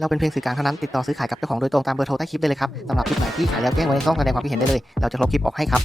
เราเป็นเพียงสื่อกลางเท่านั้นติดต่อซื้อขายกับเจ้าของโดยตรงตามเบอร์โทรใต้คลิปได้เลยครับสำหรับคลิปไหนที่ขายแล้วแจ้งไว้ในช่องแสดงความคิดเห็นได้เลย เราจะลบคลิปออกให้ครับ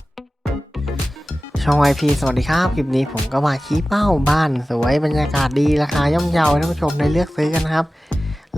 ช่อง IP สวัสดีครับ คลิปนี้ผมก็มาชี้เป้าบ้านสวยบรรยากาศดีราคาย่อมเยาให้ท่านผู้ชมได้เลือกซื้อกันนะครับ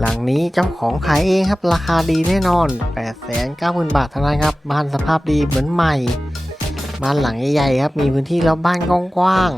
หลังนี้เจ้าของขายเองครับราคาดีแน่นอน8 9 0 0 0 0 บาทเท่านั้นครับบ้านสภาพดีเหมือนใหม่ บ้านหลังใหญ่ๆครับมีพื้นที่แล้วบ้านกว้าง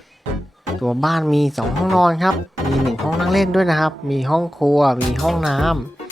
ๆตัวบ้านมี 2 ห้องนอนครับ มี1ห้องนั่งเล่นด้วยนะครับ มีห้องครัว มีห้องน้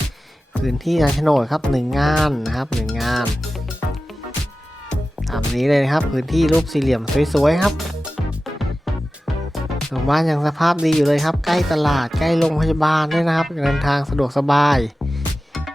ำพื้นที่ลานโฉนดครับ1งงานนะครับ1งงานตามนี้เลยนะครับ พื้นที่รูปสี่เหลี่ยมสวยๆครับส่วนบ้านยังสภาพดีอยู่เลยครับ ใกล้ตลาดใกล้โรงพยาบาลด้วยนะครับ เดินทางสะดวกสบาย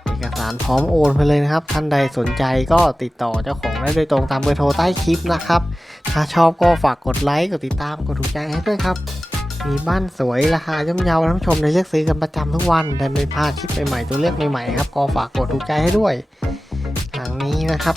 เอกสารพร้อมโอนไปเลยนะครับ ท่านใดสนใจก็ติดต่อเจ้าของได้โดยตรงตามเบอร์โทรใต้คลิปนะครับ ถ้าชอบก็ฝากกดไลค์กดติดตามกดถูกใจให้ด้วยครับ มีบ้านสวยราคาย่อมเยาท่านผู้ชมได้เลือกซื้อกันประจำทุกวันได้ไม่พลาดคลิปใหม่ๆตัวเลือกใหม่ๆครับก็ฝากกดถูกใจให้ด้วย หลังนี้นะครับ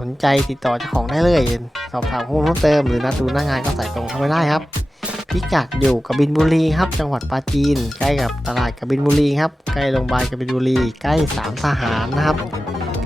สนใจติดต่อเจ้าของได้เลย สอบถามข้อมูลเพิ่มเติมหรือนัดดูหน้างานก็ใส่ตรงเข้าไปได้ครับพิกัดอยู่กบินบุรีครับ จังหวัดปราจีน ใกล้กับตลาดกบินบุรีครับ ใกล้โรงพยาบาลกบินบุรี ใกล้สามทหารนะครับ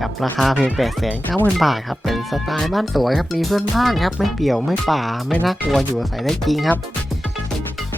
กับราคาเพียง8 9 0 0 0 0บาทครับ เป็นสไตล์บ้านสวยครับ มีเพื่อนบ้านครับ ไม่เปี่ยวไม่ป่า ไม่น่ากลัวอยู่อาศัยได้จริงครับ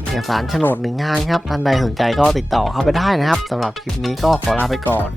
เอกสารโฉนดหนึ่งงานครับท่านใดสนใจก็ติดต่อเข้าไปได้นะครับสำหรับคลิปนี้ก็ขอลาไปก่อน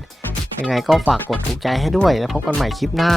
ยังไงก็ฝากกดถูกใจให้ด้วย แล้วพบกันใหม่คลิปหน้า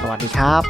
สวัสดีครับ